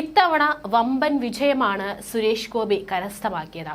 ഇത്തവണ വമ്പൻ വിജയമാണ് സുരേഷ് ഗോപി കരസ്ഥമാക്കിയത്.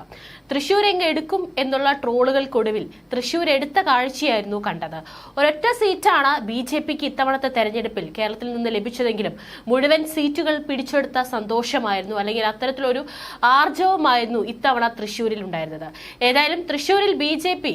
തൃശൂർ എടുക്കും എന്നുള്ള ട്രോളുകൾക്കൊടുവിൽ തൃശൂർ എടുത്ത കാഴ്ചയായിരുന്നു കണ്ടത്. ഒരൊറ്റ സീറ്റാണ് ബി ജെ പിക്ക് ഇത്തവണത്തെ തെരഞ്ഞെടുപ്പിൽ കേരളത്തിൽ നിന്ന് ലഭിച്ചതെങ്കിലും മുഴുവൻ സീറ്റുകൾ പിടിച്ചെടുത്ത സന്തോഷമായിരുന്നു. അല്ലെങ്കിൽ അത്തരത്തിലൊരു ആർജവമായിരുന്നു ഇത്തവണ തൃശൂരിൽ ഉണ്ടായിരുന്നത്. ഏതായാലും തൃശൂരിൽ ബി ജെ പി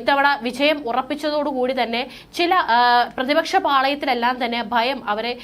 ഇത്തവണ വിജയം ഉറപ്പിച്ചതോടുകൂടി തന്നെ ചില പ്രതിപക്ഷ പാളയത്തിലെല്ലാം തന്നെ ഭയം അവരെ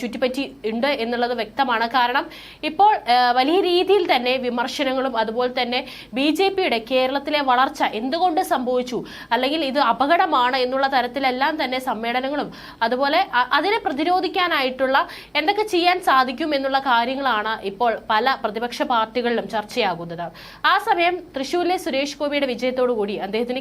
ചുറ്റിപ്പറ്റി ഉണ്ട് എന്നുള്ളത് വ്യക്തമാണ് കാരണം ഇപ്പോൾ വലിയ രീതിയിൽ തന്നെ വിമർശനങ്ങളും അതുപോലെ തന്നെ ബി ജെ പിയുടെ കേരളത്തിലെ വളർച്ച എന്തുകൊണ്ട് സംഭവിച്ചു? അല്ലെങ്കിൽ ഇത് അപകടമാണ് എന്നുള്ള തരത്തിലെല്ലാം തന്നെ സമ്മേളനങ്ങളും അതുപോലെ അതിനെ പ്രതിരോധിക്കാനായിട്ടുള്ള എന്തൊക്കെ ചെയ്യാൻ സാധിക്കും എന്നുള്ള കാര്യങ്ങളാണ് ഇപ്പോൾ പല പ്രതിപക്ഷ പാർട്ടികളിലും ചർച്ചയാകുന്നത്. ആ സമയം തൃശൂരിലെ സുരേഷ് ഗോപിയുടെ വിജയത്തോടു കൂടി അദ്ദേഹത്തിന്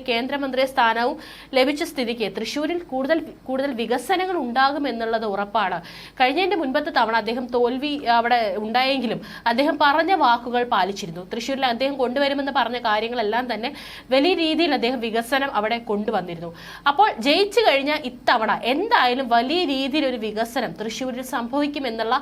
കേന്ദ്രമന്ത്രി സ്ഥാനവും ലഭിച്ച സ്ഥിതിക്ക് തൃശൂരിൽ കൂടുതൽ കൂടുതൽ വികസനങ്ങൾ ഉണ്ടാകും എന്നുള്ളത് ഉറപ്പാണ്. കഴിഞ്ഞതിന്റെ മുൻപത്തെ തവണ അദ്ദേഹം തോൽവി അവിടെ ഉണ്ടായെങ്കിലും അദ്ദേഹം പറഞ്ഞ വാക്കുകൾ പാലിച്ചിരുന്നു. തൃശ്ശൂരിൽ അദ്ദേഹം കൊണ്ടുവരുമെന്ന് പറഞ്ഞ കാര്യങ്ങളെല്ലാം തന്നെ വലിയ രീതിയിൽ അദ്ദേഹം വികസനം അവിടെ കൊണ്ടുവന്നിരുന്നു. അപ്പോൾ ജയിച്ചു കഴിഞ്ഞ ഇത്തവണ എന്തായാലും വലിയ രീതിയിൽ ഒരു വികസനം തൃശ്ശൂരിൽ സംഭവിക്കുമെന്നുള്ള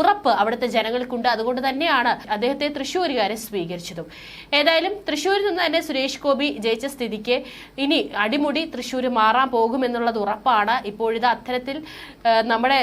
ഉറപ്പ് അവിടുത്തെ ജനങ്ങൾക്കുണ്ട്. അതുകൊണ്ട് തന്നെയാണ് അദ്ദേഹത്തെ തൃശ്ശൂരുകാരെ സ്വീകരിച്ചതും. ഏതായാലും തൃശ്ശൂരിൽ നിന്ന് തന്നെ സുരേഷ് ഗോപി ജയിച്ച സ്ഥിതിക്ക് ഇനി അടിമുടി തൃശ്ശൂർ മാറാൻ പോകുമെന്നുള്ളത് ഉറപ്പാണ്. ഇപ്പോഴിത് അത്തരത്തിൽ നമ്മുടെ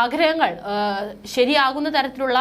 ആഗ്രഹങ്ങൾ ശരിയാകുന്ന തരത്തിലുള്ള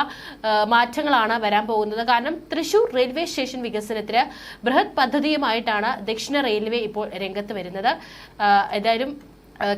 മാറ്റങ്ങളാണ് വരാൻ പോകുന്നത്. കാരണം തൃശൂർ റെയിൽവേ സ്റ്റേഷൻ വികസനത്തിന് ബൃഹത് പദ്ധതിയുമായിട്ടാണ് ദക്ഷിണ റെയിൽവേ ഇപ്പോൾ രംഗത്ത് വരുന്നത്. ഏതായാലും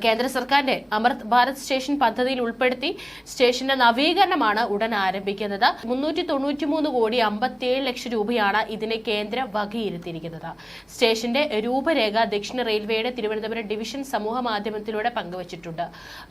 കേന്ദ്ര സർക്കാരിന്റെ അമൃത് ഭാരത് സ്റ്റേഷൻ പദ്ധതിയിൽ ഉൾപ്പെടുത്തി സ്റ്റേഷന്റെ നവീകരണമാണ് ഉടൻ ആരംഭിക്കുന്നത്. മുന്നൂറ്റി തൊണ്ണൂറ്റി മൂന്ന് കോടി അമ്പത്തിയേഴ് ലക്ഷം രൂപയാണ് ഇതിന് കേന്ദ്ര വകയിരുത്തിയിരിക്കുന്നത്. സ്റ്റേഷന്റെ രൂപരേഖ ദക്ഷിണ റെയിൽവേയുടെ തിരുവനന്തപുരം ഡിവിഷൻ സമൂഹ മാധ്യമത്തിലൂടെ പങ്കുവച്ചിട്ടുണ്ട്.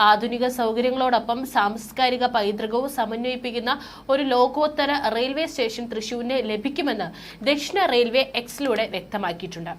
ആധുനിക സൗകര്യങ്ങളോടൊപ്പം സാംസ്കാരിക പൈതൃകവും സമന്വയിപ്പിക്കുന്ന ഒരു ലോകോത്തര റെയിൽവേ സ്റ്റേഷൻ തൃശൂരിന് ലഭിക്കുമെന്ന് ദക്ഷിണ റെയിൽവേ എക്സിലൂടെ വ്യക്തമാക്കിയിട്ടുണ്ട്.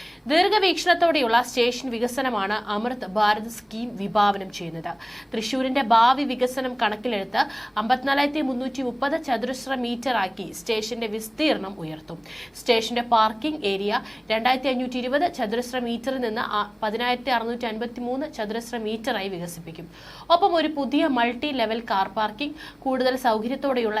ദീർഘവീക്ഷണത്തോടെയുള്ള സ്റ്റേഷൻ വികസനമാണ് അമൃത് ഭാരത് സ്കീം വിഭാവനം ചെയ്യുന്നത്. തൃശൂരിന്റെ ഭാവി വികസനം കണക്കിലെടുത്ത് അമ്പത്തിനാലായിരത്തി മുന്നൂറ്റി മുപ്പത് ചതുരശ്ര മീറ്റർ ആക്കി സ്റ്റേഷന്റെ വിസ്തീർണം ഉയർത്തും. സ്റ്റേഷന്റെ പാർക്കിംഗ് ഏരിയ രണ്ടായിരത്തി അഞ്ഞൂറ്റി ഇരുപത് ചതുരശ്ര മീറ്ററിൽ നിന്ന് പതിനായിരത്തി അറുന്നൂറ്റി അൻപത്തി മൂന്ന് ചതുരശ്ര മീറ്ററായി വികസിപ്പിക്കും. ഒപ്പം ഒരു പുതിയ മൾട്ടി ലെവൽ കാർ പാർക്കിംഗ് കൂടുതൽ സൗകര്യത്തോടെയുള്ള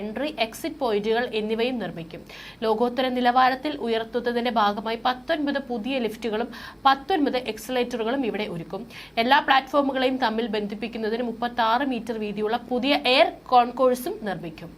എൻട്രി എക്സിറ്റ് പോയിന്റുകൾ എന്നിവയും നിർമ്മിക്കും. ലോകോത്തര നിലവാരത്തിൽ ഉയർത്തുന്നതിന്റെ ഭാഗമായി പത്തൊൻപത് പുതിയ ലിഫ്റ്റുകളും പത്തൊൻപത് എക്സലേറ്ററുകളും ഇവിടെ ഒരുക്കും. എല്ലാ പ്ലാറ്റ്ഫോമുകളെയും തമ്മിൽ ബന്ധിപ്പിക്കുന്നതിന് മുപ്പത്തി ആറ് മീറ്റർ വീതിയുള്ള പുതിയ എയർ കോൺകോഴ്സും നിർമ്മിക്കും.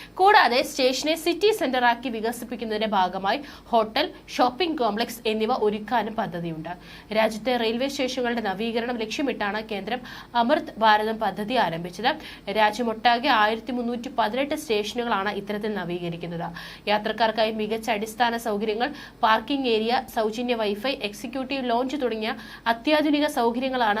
കൂടാതെ സ്റ്റേഷനെ സിറ്റി സെന്റർ ആക്കി വികസിപ്പിക്കുന്നതിന്റെ ഭാഗമായി ഹോട്ടൽ ഷോപ്പിംഗ് കോംപ്ലക്സ് എന്നിവ ഒരുക്കാനും പദ്ധതിയുണ്ട്. രാജ്യത്തെ റെയിൽവേ സ്റ്റേഷനുകളുടെ നവീകരണം ലക്ഷ്യമിട്ടാണ് കേന്ദ്രം അമൃത് ഭാരതം പദ്ധതി ആരംഭിച്ചത്. രാജ്യമൊട്ടാകെ ആയിരത്തി മുന്നൂറ്റി പതിനെട്ട് സ്റ്റേഷനുകളാണ് ഇത്തരത്തിൽ നവീകരിക്കുന്നത്. യാത്രക്കാർക്കായി മികച്ച അടിസ്ഥാന സൗകര്യങ്ങൾ പാർക്കിംഗ് ഏരിയ സൗജന്യ വൈഫൈ എക്സിക്യൂട്ടീവ് ലോഞ്ച് തുടങ്ങിയ അത്യാധുനിക സൗകര്യങ്ങളാണ്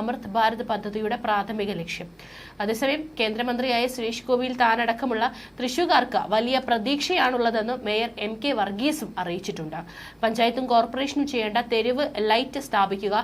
അമൃത് ഭാരത് പദ്ധതിയുടെ പ്രാഥമിക ലക്ഷ്യം. അതേസമയം കേന്ദ്രമന്ത്രിയായ സുരേഷ് ഗോപിയിൽ താനടക്കമുള്ള തൃശൂർക്കാർക്ക് വലിയ പ്രതീക്ഷയാണുള്ളതെന്ന് മേയർ എം കെ വർഗീസും അറിയിച്ചിട്ടുണ്ട്. പഞ്ചായത്തും കോർപ്പറേഷനും ചെയ്യേണ്ട തെരുവ് ലൈറ്റ് സ്ഥാപിക്കുക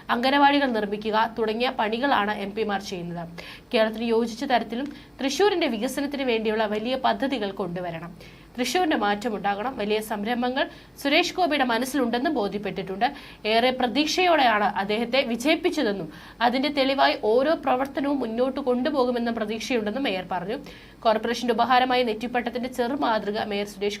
അംഗനവാടികൾ നിർമ്മിക്കുക തുടങ്ങിയ പണികളാണ് എം പിമാർ ചെയ്യുന്നത്. കേരളത്തിന് യോജിച്ച തരത്തിലും തൃശൂരിന്റെ വികസനത്തിന് വേണ്ടിയുള്ള വലിയ പദ്ധതികൾ കൊണ്ടുവരണം. തൃശൂരിന്റെ മാറ്റമുണ്ടാകണം. വലിയ സംരംഭങ്ങൾ സുരേഷ് ഗോപിയുടെ മനസ്സിലുണ്ടെന്നും ബോധ്യപ്പെട്ടിട്ടുണ്ട്. ഏറെ പ്രതീക്ഷയോടെയാണ് അദ്ദേഹത്തെ വിജയിപ്പിച്ചതെന്നും അതിന്റെ തെളിവായി ഓരോ പ്രവർത്തനവും മുന്നോട്ട് കൊണ്ടുപോകുമെന്ന പ്രതീക്ഷയുണ്ടെന്നും മേയർ പറഞ്ഞു. കോർപ്പറേഷന്റെ ഉപഹാരമായി നെറ്റിപ്പട്ടത്തിന്റെ ചെറു മാതൃക മേയർ സുരേഷ്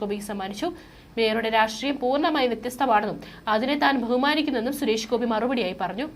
ഗോപിക്ക് സമ്മാനിച്ചു. മേയറുടെ രാഷ്ട്രീയം പൂർണമായി വ്യത്യസ്തമാണെന്നും അതിനെ താൻ ബഹുമാനിക്കുന്നെന്നും സുരേഷ് ഗോപി മറുപടിയായി പറഞ്ഞു.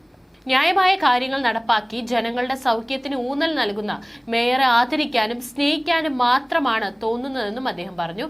ന്യായമായ കാര്യങ്ങൾ നടപ്പാക്കി ജനങ്ങളുടെ സൗഖ്യത്തിന് ഊന്നൽ നൽകുന്ന മേയറെ ആദരിക്കാനും സ്നേഹിക്കാനും മാത്രമാണ് തോന്നുന്നതെന്നും അദ്ദേഹം പറഞ്ഞു.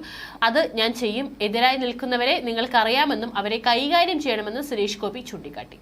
അത് ഞാൻ ചെയ്യും. എതിരായി നിൽക്കുന്നവരെ നിങ്ങൾക്കറിയാമെന്നും അവരെ കൈകാര്യം ചെയ്യണമെന്നും സുരേഷ് ഗോപി ചൂണ്ടിക്കാട്ടി.